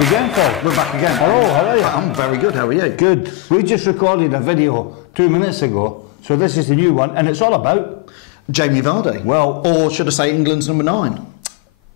back again, Phil. We're back again. Hello, how are you? I'm very good. How are you? Good. We just recorded a video two minutes ago, so this is the new one, and it's all about Jamie Vardy. Well- or should I say England's number nine?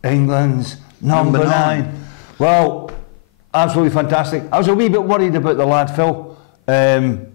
England's number, Number nine. nine. Well, absolutely fantastic. I was a wee bit worried about the lad Phil, um,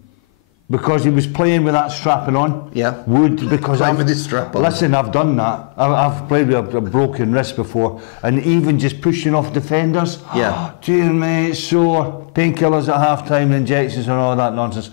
because he was playing with that strapping on. Yeah. Would because I've, with his strap on. Listen, I've done that. I've played with a, a broken wrist before, and even just pushing off defenders. Yeah. Dear me, it's sore. Painkillers at half time, injections, and all that nonsense.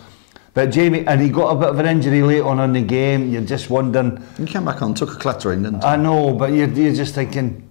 But Jamie, and he got a bit of an injury late on in the game. You're just wondering. He came back on, took a clattering, didn't he? I know, but you're, you're just thinking,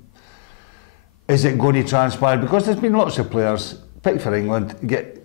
is it going to transpire? Because there's been lots of players, pick for England, get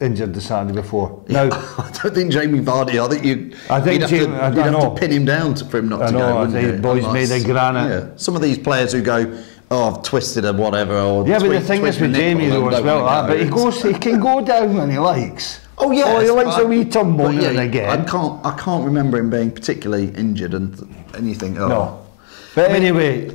injured the Saturday before. Now, I don't think Jamie Vardy. I think you. I think you'd have, Jamie- to, I you'd have know. to pin him down to, for him not I to know, go. I think boys made a granite. Yeah. Some of these players who go, oh, I've twisted or whatever. Or yeah, but the thing is with Jamie though as well, ah, but he goes, he can go down when he likes. Oh yeah, Oh, he likes a wee tumble yeah, and I can't. I can't remember him being particularly injured and anything. Oh. No. But anyway,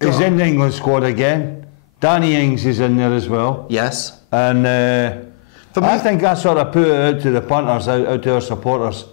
he's on. in the England squad again. Danny Ings is in there as well. Yes. And uh, For me- I think I sort of put it out to the punters, out, out to our supporters.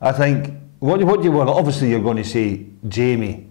I think what what do you want, obviously you're going to say Jamie,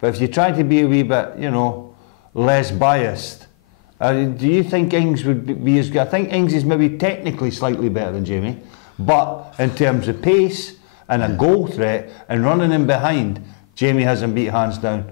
but if you try to be a wee bit, you know, less biased, uh, do you think Ings would be- as good? I think Ings is maybe technically slightly better than Jamie, but in terms of pace and a goal threat and running in behind, Jamie hasn't beat hands down.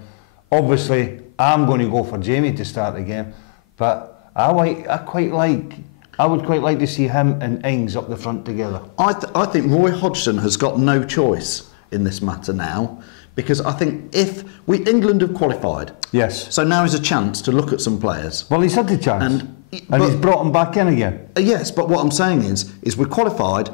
Obviously, I'm going to go for Jamie to start the game, but I like, I quite like, I would quite like to see him and Ings up the front together. I, th- I think Roy Hodgson has got no choice in this matter now because I think if we England have qualified, Yes. so now is a chance to look at some players. Well, he's had the chance, And- and, but- he's brought them back in again. Uh, yes, but what I'm saying is, is we're qualified.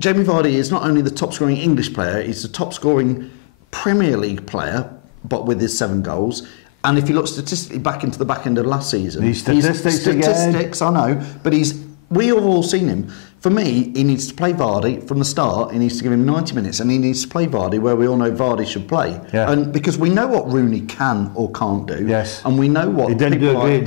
Jamie Vardy is not only the top scoring English player, he's the top scoring Premier League player, but with his seven goals. And if you look statistically back into the back end of last season, These he's- statistics again. statistics, I know, but he's. We have all seen him. For me, he needs to play Vardy from the start. He needs to give him 90 minutes, and he needs to play Vardy where we all know Vardy should play. Yeah. And because we know what Rooney can or can't do. Yes. And we know what He didn't do a great like-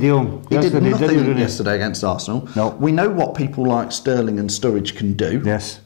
deal He did yesterday, did nothing Rooney? yesterday against Arsenal. No. We know what people like Sterling and Sturridge can do. Yes.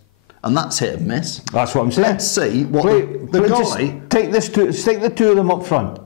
And that's hit and miss. That's what I'm saying. Let's see what Play- the, the play- guy. take this two, stick the two of them up front,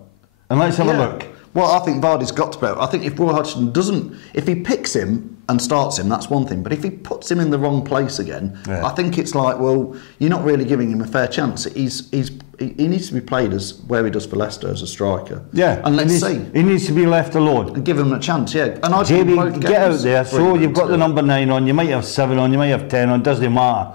and let's have a look. Well, I think Vardy's got to play. I think if Roy Hodgson doesn't, if he picks him and starts him, that's one thing. But if he puts him in the wrong place again, Yeah. I think it's like, well, you're not really giving him a fair chance. He's he's he he needs to be played as where he does for Leicester as a striker. Yeah, and let's he see needs, He needs to be left alone. and give him a chance. Yeah, and I Jamie, think both get out there. So you've got the number nine on. You might have seven on. You might have ten on. Doesn't matter.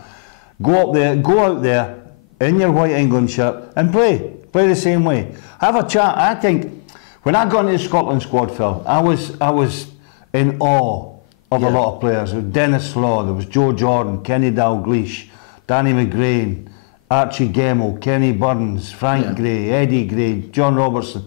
Go up there. Go out there in your white England shirt and play. Play the same way. Have a chat. I think when I got into the Scotland squad, Phil, I was I was in awe of a lot of players. There was Denis Law. There was Joe Jordan, Kenny Dalglish, Danny McGrain, Archie Gemmell, Kenny Burns, Frank Yeah. Gray, Eddie Gray, John Robertson.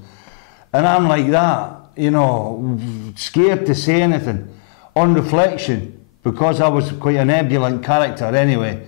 And I'm like that, you know, scared to say anything. On reflection, because I was quite an ebullient character anyway,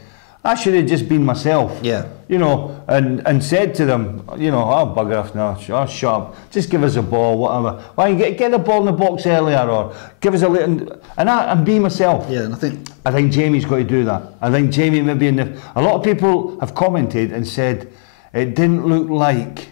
I should have just been myself. Yeah. You know, and, and said to them, you know, oh, bugger off now, oh, shut up, just give us a ball, whatever. Why you get, get the ball in the box earlier or give us a little, and, I, and be myself. Yeah, and I think I think Jamie's got to do that. I think Jamie maybe in the, a lot of people have commented and said it didn't look like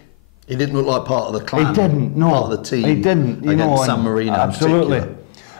he didn't look like part of the clan. he didn't, no. part of the team. He didn't, you against know. San Marino. Absolutely.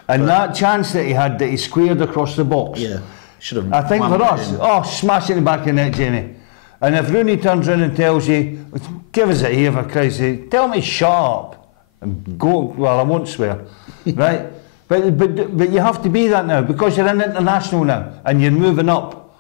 And that chance that he had that he squared across the box. Yeah, should have. I think for us, in. oh, smash it in the back of the net, Jamie. And if Rooney turns around and tells you, give us it here for Christ's sake, tell me sharp and go, well, I won't swear, right? But, but, but you have to be that now because you're in international now and you're moving up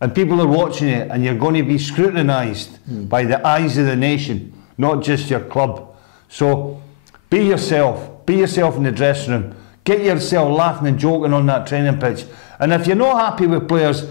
and people are watching it and you're going to be scrutinised hmm. by the eyes of the nation, not just your club. So be yourself, be yourself in the dressing room, get yourself laughing and joking on that training pitch. And if you're not happy with players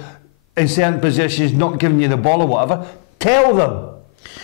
in certain positions not giving you the ball or whatever, tell them.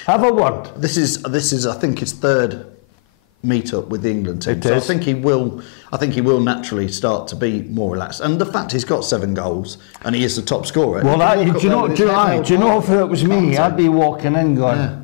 Have a word. This is this is I think his third meet up with the England team. It so I think he will I think he will naturally start to be more relaxed. And the fact he's got seven goals and he is the top scorer. Well, he that, can do you know, do know, do you know if it was me, I'd be walking in going, Yeah.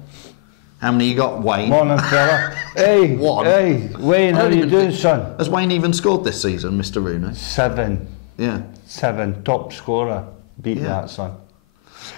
How many you got, Wayne? Morning, fella. hey, One. hey, Wayne, how don't you doing, son? Has Wayne even scored this season, Mr. Rooney? Seven, Yeah. seven, top scorer. Beat Yeah. that, son.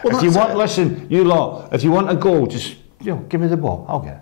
Well, if you want, it. listen, you lot, if you want a goal, just you know, give me the ball. I'll get it.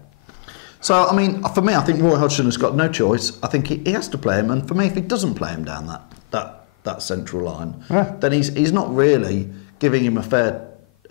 So, I mean, for me, I think Roy Hodgson has got no choice. I think he, he has to play him, and for me, if he doesn't play him down that that, that central line, Yeah. then he's he's not really giving him a fair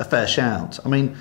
a fair shout. I mean,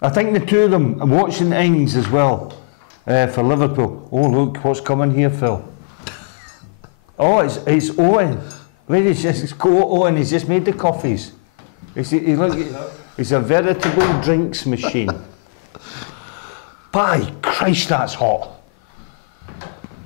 I think the two of them, I'm watching Ings as well uh, for Liverpool. Oh, look, what's coming here, Phil? Oh, it's, it's Owen. Ladies, just go Owen, he's just made the coffees. He's, he, look, he's a veritable drinks machine. By Christ, that's hot.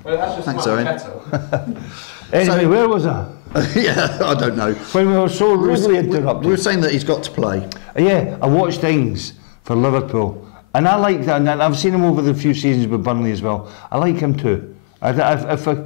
Well, that's just Thanks, Owen. kettle. Anyway, where was I? yeah, I don't know. When we were so rudely We- interrupted. We were saying that he's got to play. Yeah, I watched Ings for Liverpool, and I like that. And I've seen him over the few seasons with Burnley as well. I like him too. I, I, if I,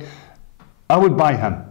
I would buy him,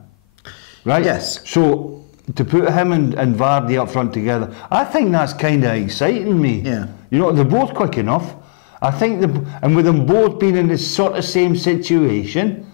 right? Yes. So to put him and, and Vardy up front together, I think that's kind of exciting me. Yeah. You know, they're both quick enough. I think, the, and with them both being in the sort of same situation,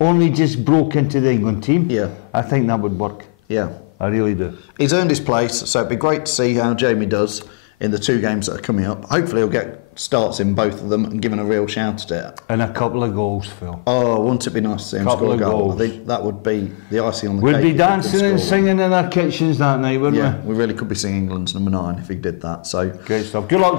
only just broke into the England team. Yeah. I think that would work. Yeah. I really do. He's earned his place, so it'd be great to see how Jamie does in the two games that are coming up. Hopefully, he'll get starts in both of them and given a real shout at it. And a couple of goals, Phil. Oh, wouldn't it be nice to see him Couple score a goal? goals. I think that would be the icing on the cake. We'd cake. be he could dancing and singing in our kitchens that night, wouldn't Yeah, we really could be singing England's number nine if he did that. So, we? Great stuff. Good luck,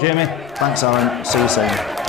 Jamie. thanks, Aaron. See you soon.